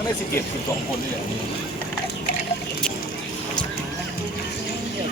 งได้สิบเอ็ดสิบสองคนนี่แหละ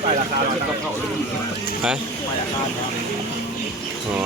ไปราคาเราจะเข้าเลยฮะมาจากบ้านแล้วอ๋อ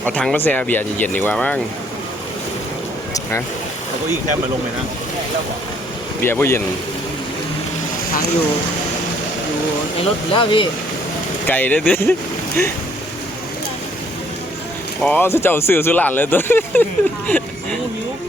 เอาถังมาแช่เบียร์เย็นๆดีกว่ามั้งฮะแล้วก็อีกแคบมาลงเลยนะเบียร์ผู้เย็นทางอยู่ อยู่ในรถอยู่แล้วพี่ไก่ได้ดิอ๋อสุเจ้าสื่อสุรานเลยตัว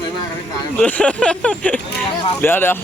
ไม่มากไม่กลายเดี๋ยวเดี๋ยว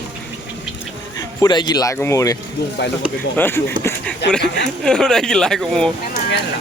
ผู้ใดกินหลายกว่าหมูนี่ยุ่งไปแล้วก็ไปบอกผู้ใดผู้ใดกินหลายกว่าหมูงั้นเหรอ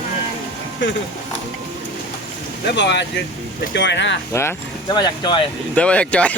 แล้วบอกว่าจะจะจอยนะนะจะมาอยากจอยแต่ว่าอยากจอย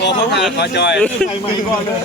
พอเขาพาขอจอยใครไม่ก่อนเลย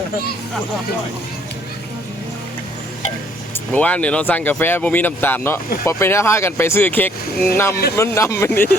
เมื่อวานเนี่ยเราสั่งกาแฟบ่มีน้ำตาลเนาะพอเป็นแค่พากันไปซื้อเค้กนำมันนำมันนี่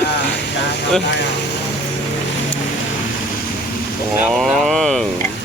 อ๋อ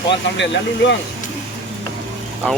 พอสำเร็จแล้วรุ่งเรื่องเอา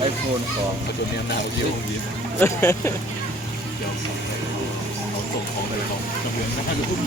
ไอโฟนสองประจุเนี่ยหนาวเยี่ยวยิ้มเดี๋ยวเขาส่งของไปแล้วทะเบียนหน้ารุ่น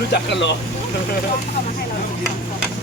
รู้จักกันเหรอ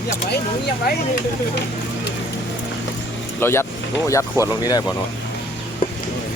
อย่าไว้หนูอย่าไว้เรายัดโอ้ยัดขวดลงนี้ได้ป่ะเนาะ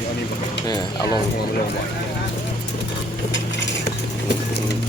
อันนี้ผมเนี่ยเอาลงไม่ลงบอก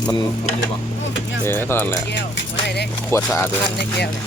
มันไม่ได้บอกเอ๊ะตอนนั้นแหละแก้วไม่ได้เด้ขวดสะอาดเลยทันในแก้วเนี่ย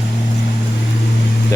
เ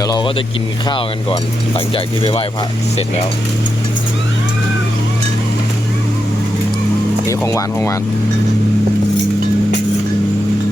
ดี๋ยวเราก็จะกินข้าวกันก่อน หลังจากที่ไปไหว้พระเสร็จแล้วนี่ของหวานของหวาน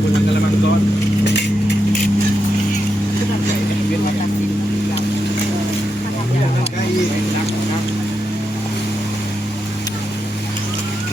คนทำกระมังซ้อน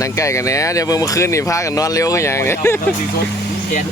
นั่งใกล้กันแน่เดี๋ยวเมื่อคืนนี่พากันนอนเร็วขึ้นอย่างเนี้ยสีส้มเขียน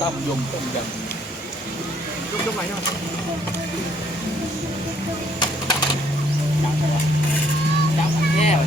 เขียนเอาซื้อนี่นี่ต้มยำต้มยตั้มยมต้มยลูกต้นไม้เนาะจับแก้วำ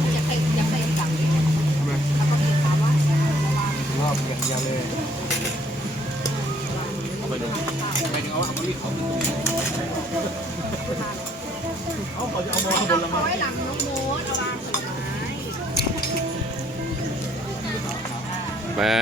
รอบอย่างเดียวเลยเอาไปดูไม่ถึงเอาเอาไปเขาเอาเขาจะเอามาบนละเอามั้งไว้หลังน้องโมดเอาวางผลไม้มา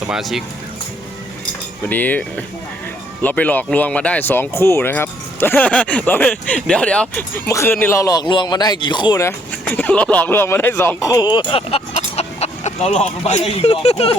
สมาชิก วันนี้เราไปหลอกลวงมาได้สองคู่นะครับ เราไปเดี๋ยวเดี๋ยวเมื่อคืนนี้เราหลอกลวงมาได้กี่คู่นะ เราหลอกลวงมาได้สองคู่ เราหลอกกันไปได้อีกสองคู่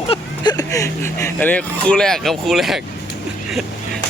อันนี้คู่แรกครับคู่แรก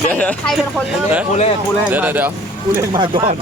เดี๋ยวใครเป็นคนเริ่มคู่แรกคู่แรกเดี๋ยวเดี๋ยวเดี๋ยวคู่แรกมาก่อน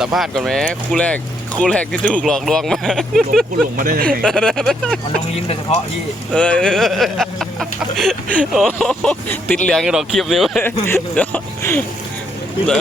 สัมภาษณ์ก่อนไหมคู่แรกคู่แรกที่ถูกหลอกลวงมาหลงคู่หลงมาได้ยังไงมันลงยินโดยเฉพาะที่ เออ โอ้โหติดเหลืองกันดอกคลิปนี้เว้ยเดี๋ยวเดี๋ยว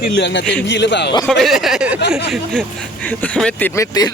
พี่เหลืองนะเต็มพี่หรือเปล่าไม่ได้ไม่ติดไม่ติด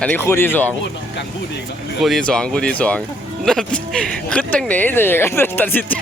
อันนี้คู่ที่สองพูดกังพูดเองเนาะคู่ที่สองคู่ที่สองคือจังไหนจะอย่างนั้นตัดสินใจ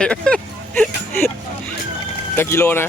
ตะกิโลนะ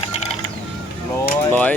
ร้อยร้อย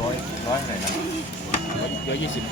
ร้อยร้อยไหนนะร้อยยี่สิบ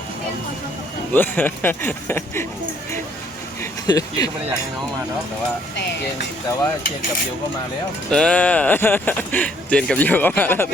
พี่ก็ไม่ได้อยากให้น้องมาเนาะแต่ว่าเจนแต่ว่าเจนกับเบลก็มาแล้วเออ เจนกับโยก็มาแล้ว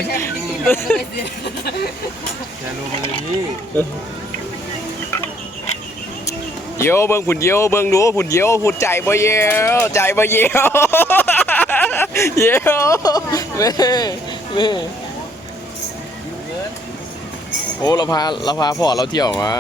แจนรู้มาเลยพี่เยวเบิ่งผุนเยวเบิ่งดูผุนเยวผุนใจบ่เยวใจบ่เยวเยวแม่แม่โอ้เราพาเราพาพ่อเราเที่ยวมา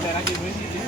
แต่ละยืนพื้นที่